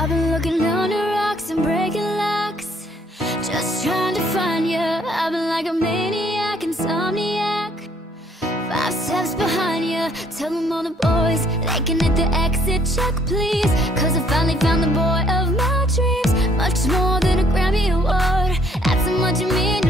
I've been looking under rocks and breaking locks Just trying to find you I've been like a maniac, insomniac. Five steps behind you Tell them all the boys They can hit the exit check, please. Cause I finally found the boy of my dreams. Much more than a Grammy Award. That's how much you mean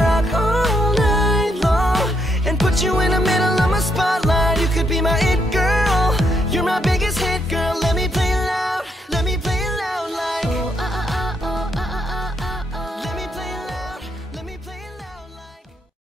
rock all night long and put you in the middle of my spotlight. You could be my